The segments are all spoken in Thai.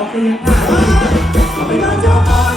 เอาคืนค่ะเอาไปนอนจอ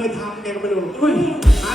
เหมือนเราเคยทำเนี่ยก็ไม่รู้เฮ้ยฮะ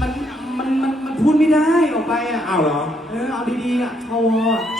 มันมันมันมันพูดไม่ได้ออกไปอะอ้าวเหรอเออเอาดีๆอะชว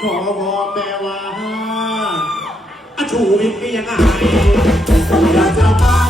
ชอพอแปลว่าอะชูวิทย์นี่ยังไงไม่รอเจ้าพ่อ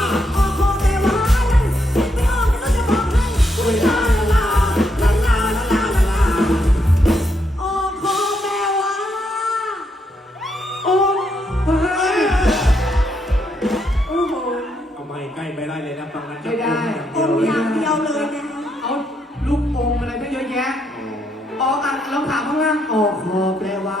างออกหอแปลว่า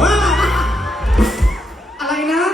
ว้าอะไรนะ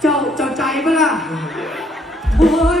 เจ้าเจ้าใจปะล่ะโอ้ย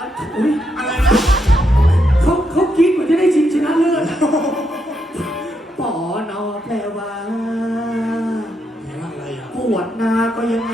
อะอุ้ยอะไรนะเขาเขาคิดเหมือนจะได้ชิงชนะเลิศอะปอนอแปลว่าแปลว่าอะไรอะ ปวดนาก็ยังไง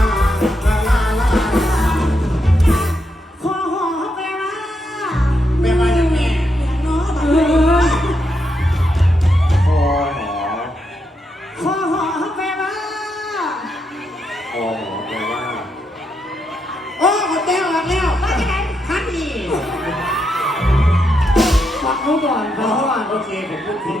เขาก่อนฟังเขาก่อนโอเคผมพูดผิด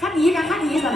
ขั้นหนีกับขั้นหนีสั่น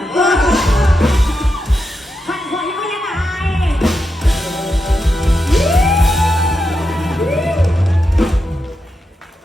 ขั้นหอยก็ยังไง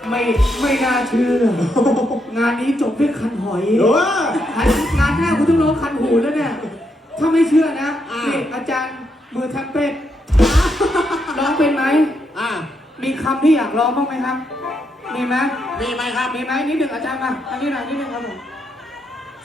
ไม่ไม่น่าเชื่อ งานนี้จบด้วยคันหอยหรือว่าคันงานหน้าคุณต้องร้องคันหูแล้วเนี่ย ถ้าไม่เชื่อนะอ่านี่นี่อาจารย์มือแท็บเป็ดร้องเป็นไหม อ่า มีคำที่อยากร้องบ้างไหมครับ มีไหมมีไหมครับมีไหมนิดหนึ่งอาจารย์มาอันนี้หน่อยนิดหนึ่งครับผม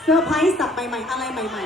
เซอร์ไพรส์สับใหม่ๆ อะไรใหม่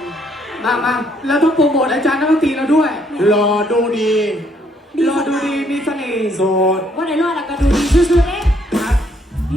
มามาแล้วต้องโปรโมทอาจารย์นักดนตรีเราด้วยรอดูดีๆมีรอสดูไตดีล์มีเสน่ห์โสดว่าในรอดแล้วก็ดูดีซื่อๆเอ๊ะครับ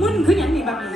มึนขึ้นอย่างนี้แบบนี้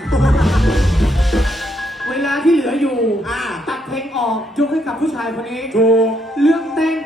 เวลาที่เหลืออยู่ อ่าตัดเพลงออกยกให้กับผู้ชายคนนี้ ถูกเรื่องเต้น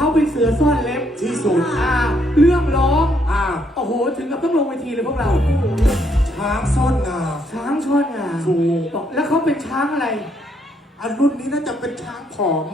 เขาเป็นเสือซ่อนเล็บที่สุดอ่าเรื่องร้องอ่าโโอ้โห ถึงกับต้องลงเวทีเลยพวกเรา ช้างซ่อนงา ช้างช้อนงาถูก บอกแล้วเขาเป็นช้างอะไร อันรุ่นนี้น่าจะเป็นช้างผอม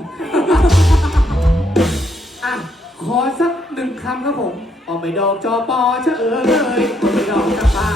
อะ ขอสักหนึ่งคำครับผมออกไปดอกจอปอเชะเออเลยออกไปดอกจะปา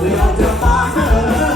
ไม่ยอมจะมาเธอไม่ย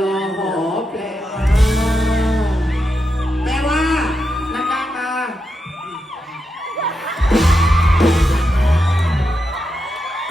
รอหอแปลว่าแปลว่านานๆมา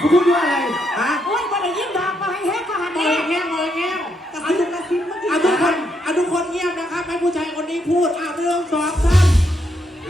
คุณพูดว่าอะไรฮะโอ้ยบ่ได้ยินดอกบ่ให้เฮ็ดก็หันโอ้เด้ยเงียบเลยเงียบกระซิบกระซิบเมื่อกี้อะทุกคนอะทุกคนเงียบนะครับให้ผู้ชายคนนี้พูดอะเรื่องสองสาม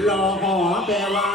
รอหอแปลว่า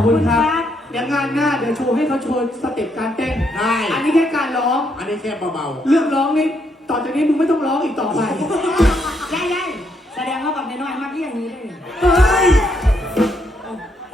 อบคุณครับ เดี๋ยวงานหน้าเดี๋ยวโชว์ให้เขาโชว์สเต็ปการเต้น ได้ อันนี้แค่การร้อง อันนี้แค่เบาเรื่องร้องนี่ต่อจากนี้มึงไม่ต้องร้องอีกต่อไปยายยายแสดงว่าแบบน้อยๆมาเรียกอย่างนี้เลยเฮ้ย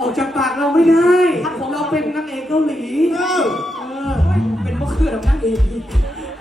ออกจากปากเราไม่ได้เราเป็นนางเอกเกาหลีๆเออเออเป็นบ่คือดอกนั่นเอง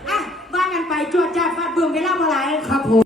อะว่ากันไปจวดจ้าดฟาดเบิ่มเวลาบ่หลายครับผม